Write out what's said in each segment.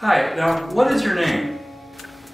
Hi, now what is your name?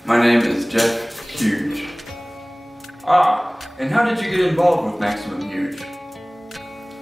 My name is Jeff Huge. Ah, and how did you get involved with Maximum Huge?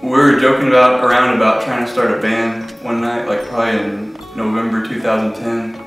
We were joking about around about trying to start a band one night, like probably in November 2010,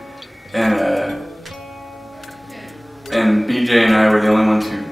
and uh, and BJ and I were the only ones who,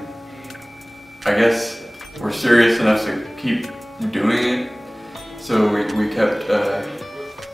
I guess, were serious enough to keep doing it. So we, we kept uh,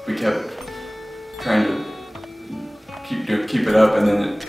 we kept trying to keep do, keep it up, and then it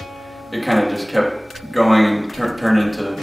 it kind of just kept going and tur- turned into.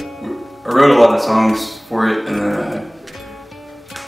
I wrote a lot of songs for it, and then uh,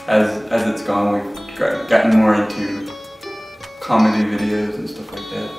as as it's gone, we've got, gotten more into comedy videos and stuff like that.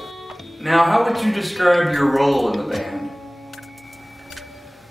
Now, how would you describe your role in the band?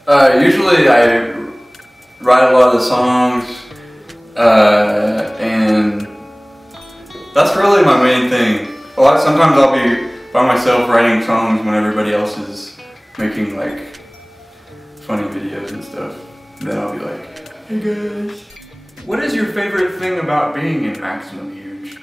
Uh, usually, I write a lot of the songs, uh, and that's really my main thing. A lot. Sometimes I'll be by myself writing songs when everybody else is making like funny videos and stuff. then I'll be like, hey guys. What is your favorite thing about being in Maximum Huge?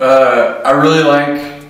Uh, I really like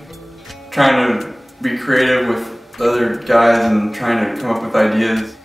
trying to be creative with other guys and trying to come up with ideas.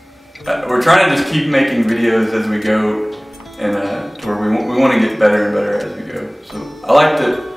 Uh, we're trying to just keep making videos as we go, and uh, to where we want, we want to get better and better as we go. So I like that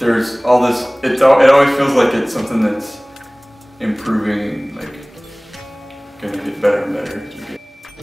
there's all this. It's it always feels like it's something that's improving and like gonna get better and better as we go.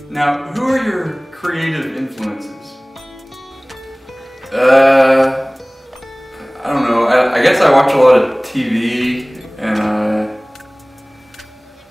Now, who are your creative influences? Uh, I don't know. I, I guess I watch a lot of TV, and uh,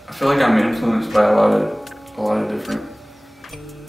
I feel like I'm influenced by a lot of a lot of different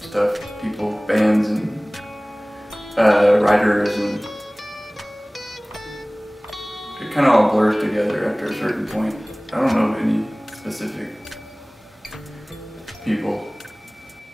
stuff, people, bands, and uh, writers, and it kind of all blurs together after a certain point. I don't know any specific people.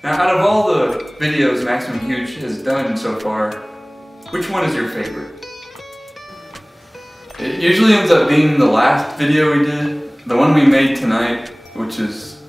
Now, out of all the videos Maximum Huge has done so far, which one is your favorite? It usually ends up being the last video we did. The one we made tonight, which is,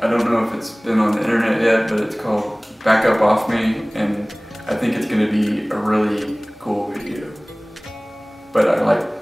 I don't know if it's been on the internet yet, but it's called Back Up Off Me, and I think it's gonna be a really cool video. But I like,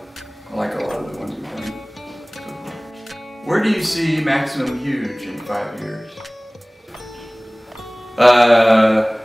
Where do you see Maximum Huge in five years? Uh,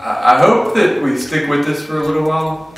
I hope that we stick with this for a little while,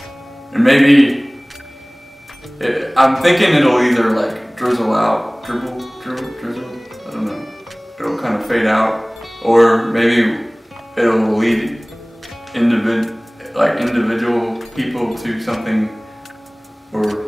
and maybe it, I'm thinking it'll either like drizzle out, dribble, dribble, drizzle. I don't know. It'll kind of fade out, or maybe it'll lead individ like individual people to something where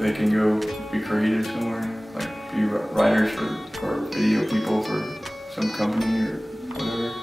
they can go be creative somewhere, like be writers for or video people for some company or whatever.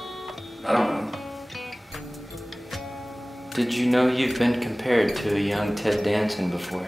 I don't know. Did you know you've been compared to a young Ted Danson before?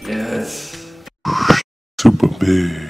Yes. Super big.